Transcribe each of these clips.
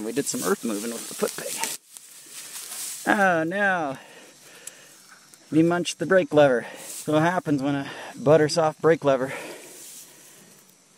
And we did some earth moving with the foot peg. Oh, now we munched the brake lever. So what happens when a butter soft brake lever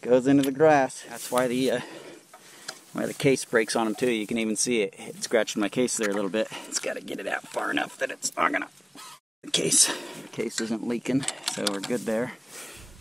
goes into the grass. That's why the uh, why the case breaks on them too. You can even see it. It scratched my case there a little bit. It's got to get it out far enough that it's not gonna. The case, the case isn't leaking, so we're good there.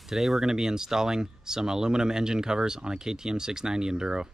Today we're going to be installing some aluminum engine covers on a KTM 690 Enduro.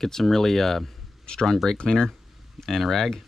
Get some really uh, strong brake cleaner and a rag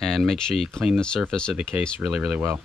and make sure you clean the surface of the case really, really well.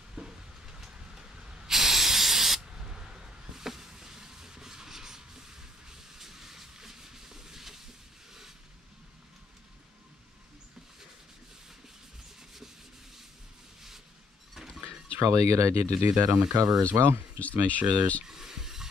It's probably a good idea to do that on the cover as well, just to make sure there's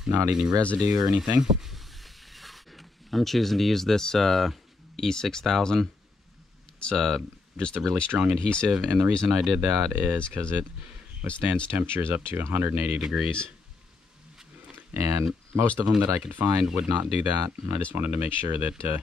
not any residue or anything. I'm choosing to use this uh, E6000. It's uh, just a really strong adhesive, and the reason I did that is because it withstands temperatures up to 180 degrees. And most of them that I could find would not do that. I just wanted to make sure that uh,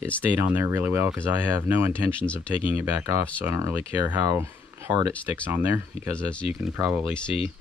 it stayed on there really well because I have no intentions of taking it back off, so I don't really care how hard it sticks on there because as you can probably see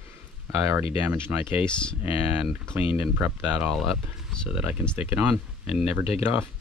I already damaged my case and cleaned and prepped that all up so that I can stick it on and never take it off.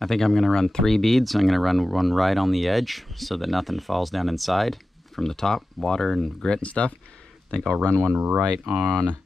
I think I'm going to run three beads. I'm going to run one right on the edge so that nothing falls down inside from the top, water and grit and stuff. I think I'll run one right on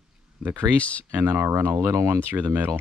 the crease and then I'll run a little one through the middle.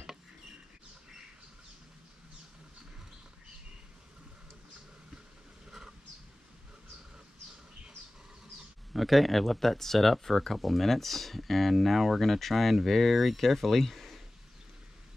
Okay, I left that set up for a couple minutes and now we're going to try and very carefully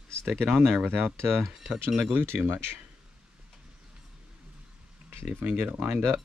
stick it on there without uh, touching the glue too much. See if we can get it lined up.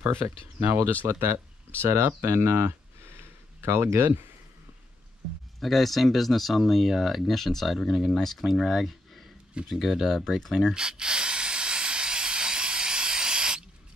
Perfect. Now we'll just let that set up and uh, call it good. Okay, same business on the uh, ignition side. We're going to get a nice clean rag, some good uh, brake cleaner.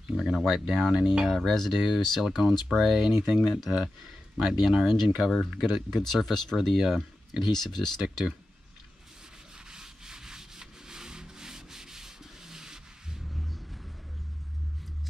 And we're going to wipe down any uh, residue, silicone spray, anything that uh, might be on our engine cover. Good, good surface for the uh, adhesive to stick to.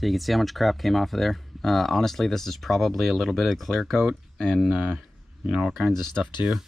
So you can see how much crap came off of there. Uh, honestly, this is probably a little bit of clear coat and you know all kinds of stuff too.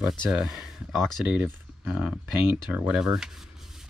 But uh, oxidative uh, paint or whatever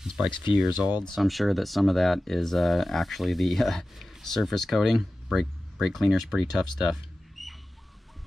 this bike's a few years old so I'm sure that some of that is uh, actually the uh, surface coating. Brake brake cleaner is pretty tough stuff.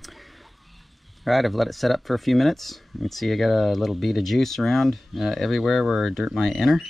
All right I've let it set up for a few minutes. You can see I got a little bead of juice around uh, everywhere where dirt might enter.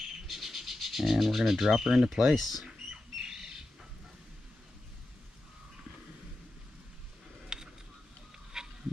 And we're gonna drop her into place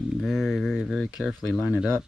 Very, very, very carefully line it up.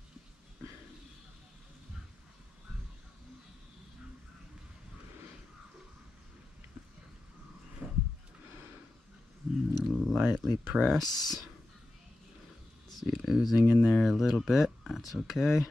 Lightly press. See it oozing in there a little bit. That's okay.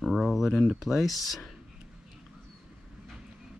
Roll it into place.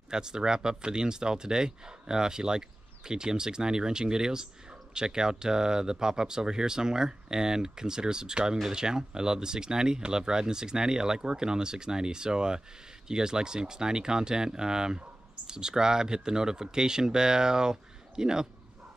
That's the wrap up for the install today. Uh, if you like KTM 690 wrenching videos, check out uh, the pop-ups over here somewhere and consider subscribing to the channel. I love the 690. I love riding the 690. I like working on the 690. So uh, if you guys like 690 content, um, subscribe, hit the notification bell, you know,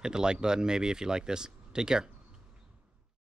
hit the like button maybe if you like this. Take care.